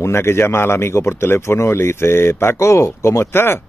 Una que llama al amigo por teléfono y le dice, Paco, ¿cómo estás?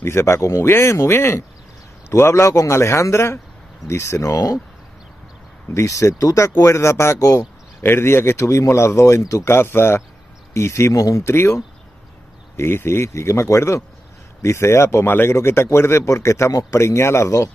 Dice Paco, muy bien, muy bien. ¿Tú has hablado con Alejandra? Dice, no. Dice, ¿tú te acuerdas, Paco, el día que estuvimos las dos en tu casa, hicimos un trío? Sí, sí, sí que me acuerdo. Dice, ah, pues me alegro que te acuerdes porque estamos preñadas las dos.